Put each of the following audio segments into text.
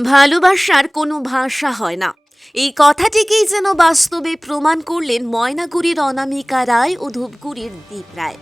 ভালোবাসার কোনো ভাষা হয় না। এই কথাটিকেই যেন বাস্তবে প্রমাণ করলেন ময়নাগুড়ির অনামিকা রায় ও ধূপগুড়ির দীপ রায়।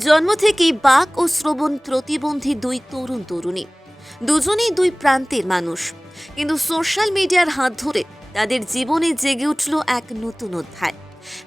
জন্ম থেকেই বাক ও শ্রবণ প্রতিবন্ধী দুই তরুণ তরুণী। দুজনেই দুই প্রান্তের মানুষ। কিন্তু সোশ্যাল মিডিয়ার হাত ধরে তাদের জীবনে জেগে উঠল এক নতুন অধ্যায়।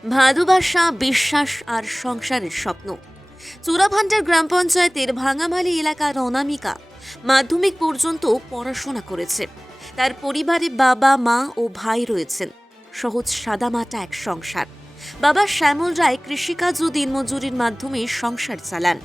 ভালোবাসা, বিশ্বাস আর সংসারের স্বপ্ন। চূড়াভান্ডার গ্রাম পঞ্চায়েতের ভাঙামালি এলাকার অনামিকা মাধ্যমিক পর্যন্ত পড়াশোনা করেছে। তার পরিবারে বাবা, মা ও ভাই রয়েছেন। সহজ সাদামাটা এক সংসার। বাবা শ্যামল রায় কৃষিকাজ ও দিনমজুরির মাধ্যমে সংসার চালান।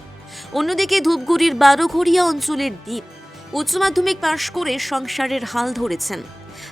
অন্যদিকে ধূপগুড়ির বারোঘড়িয়া অঞ্চলের দ্বীপ উচ্চ মাধ্যমিক পাশ করে সংসারের হাল ধরেছেন।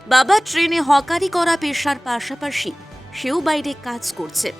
বাবা ট্রেনে হকারি করা পেশার পাশাপাশি সেও বাইরে কাজ করছে।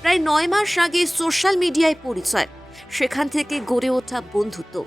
প্রায় নয় মাস আগে সোশ্যাল মিডিয়ায় পরিচয়। সেখান থেকে গড়ে ওঠা বন্ধুত্ব।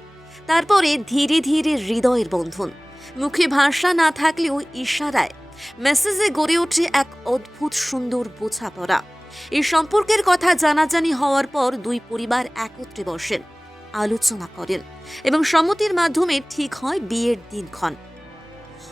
তারপরে ধীরে ধীরে হৃদয়ের বন্ধন। মুখে ভাষা না থাকলেও ইশারায় মেসেজে গড়ে ওঠে এক অদ্ভুত সুন্দর বোঝাপড়া। এই সম্পর্কের কথা জানাজানি হওয়ার পর দুই পরিবার একত্রে বসেন, আলোচনা করেন এবং সম্মতির মাধ্যমে ঠিক হয় বিয়ের দিনক্ষণ।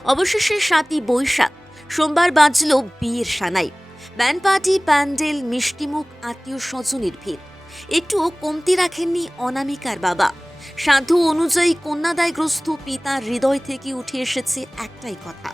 অবশেষে সাতই বৈশাখ, সোমবার বাজল বিয়ের সানাই। ব্যান্ড পার্টি, প্যান্ডেল, মিষ্টিমুখ আত্মীয় স্বজনের ভিড়। একটুও কমতি রাখেননি অনামিকার বাবা। সাধু অনুযায়ী কন্যাদায়গ্রস্ত পিতার হৃদয় থেকে উঠে এসেছে একটাই কথা।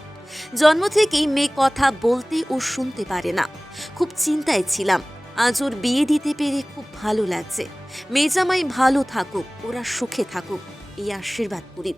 জন্ম থেকেই মেয়ে কথা বলতে ও শুনতে পারে না। খুব চিন্তায় ছিলাম। আজ ওর বিয়ে দিতে পেরে খুব ভালো লাগছে। মেয়ে জামাই ভালো থাকুক, ওরা সুখে থাকুক, এই আশীর্বাদ করি।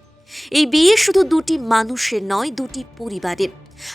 এই বিয়ে শুধু দুটি মানুষের নয়, দুটি পরিবারের।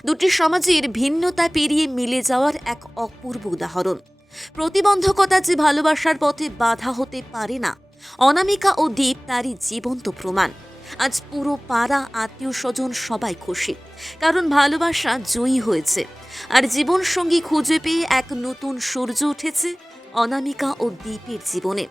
দুটি সমাজের ভিন্নতা পেরিয়ে মিলে যাওয়ার এক অপূর্ব উদাহরণ। প্রতিবন্ধকতা যে ভালোবাসার পথে বাধা হতে পারে না, অনামিকা ও দীপ তারই জীবন্ত প্রমাণ। আজ পুরো পাড়া আত্মীয় স্বজন সবাই খুশি, কারণ ভালোবাসা জয়ী হয়েছে। আর জীবনসঙ্গী খুঁজে পেয়ে এক নতুন সূর্য উঠেছে অনামিকা ও দীপের জীবনে।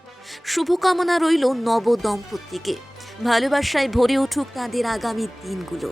শুভকামনা রইল নব দম্পতিকে। ভালোবাসায় ভরে উঠুক তাদের আগামী দিনগুলো।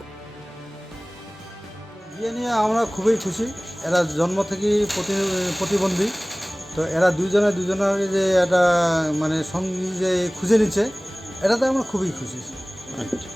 বিয়ে নিয়ে আমরা খুবই খুশি। এরা জন্ম প্রতি, প্রতিবন্ধী। তো এরা দুজনে দুজনের যে একটা মানে সঙ্গী যে খুঁজে নিচ্ছে এটাতে আমরা খুবই খুশি। আচ্ছা।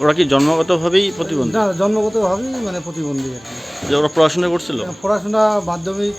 ওরা কি জন্মগতভাবেই প্রতিবন্ধী? না জন্মগতভাবেই মানে প্রতিবন্ধী আর কি। যে ওরা পড়াশোনা করছিল? পড়াশোনা মাধ্যমিক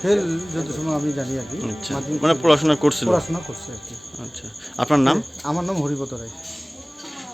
ফেল যত সময় আমি জানি আর কি। আচ্ছা মানে পড়াশোনা করছিল? পড়াশোনা করছে আর কি। আচ্ছা আপনার নাম? আমার নাম হরিপত রায়।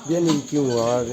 বিয়ে নি কি আর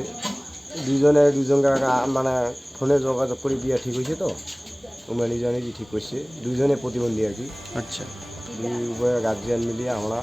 দুজনে দুজনকে মানে ফোনে যোগাযোগ করে বিয়ে ঠিক হয়েছে তো? নিজে নিজে ঠিক করছে। দুজনে প্রতিবন্ধী আর কি। আচ্ছা। দুই উভয় গার্জিয়ান মিলিয়ে আমরা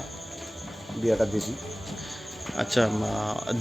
বিয়েটা দিছি আচ্ছা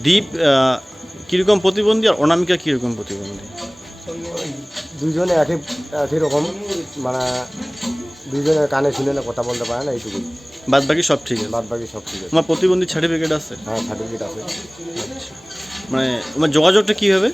দীপ কীরকম প্রতিবন্ধী আর অনামিকা কীরকম প্রতিবন্ধী? দুইজনে একই একই রকম মানে দুইজনে কানে শুনে না কথা বলতে পারে না এইটুকুই। বাদ বাকি সব ঠিক আছে? বাদ বাকি সব ঠিক আছে। তোমার প্রতিবন্ধী সার্টিফিকেট আছে? হ্যাঁ সার্টিফিকেট আছে। মানে তোমার যোগাযোগটা কীভাবে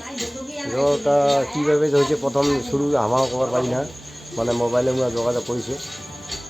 ওটা কীভাবে হয়েছে? প্রথম শুরু আমারও খবর পাই না। মানে মোবাইলে আমরা যোগাযোগ করেছে।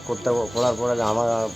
করতে করার পরে আমার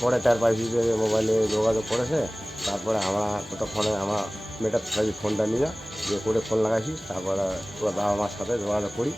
পরে তার পাইছি যে মোবাইলে যোগাযোগ করেছে। তারপরে আমরা ফোনে আমার মেয়েটার সাথে ফোনটা নিয়ে যে করে ফোন লাগাইছি। তারপরে ওরা বাবা মার সাথে যোগাযোগ করি।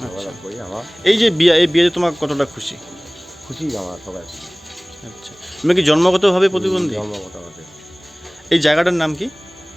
যোগাযোগ করি আমার। এই যে বিয়ে এই বিয়েতে তোমার কতটা খুশি? খুশি আমার সবাই। আচ্ছা। তুমি কি জন্মগতভাবে প্রতিবন্ধী? জন্মগত আমাদের এই জায়গাটার নাম কি?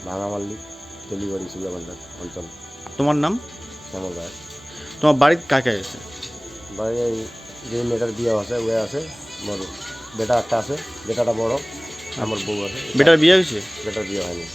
ভাঙা মাল্লিক তেলিবাড়ি সুগাবান্ডার অঞ্চল। তোমার নাম? শ্যামল রায়। তোমার বাড়ির কাকে আছে? বাড়ি এই যে মেয়েটার বিয়ে আছে ওয়ে আছে মোর বেটা একটা আছে বেটাটা বড় আমার বউ আছে। বেটার বিয়ে হয়েছে? বেটার বিয়ে হয়নি।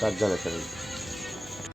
চারজন আছে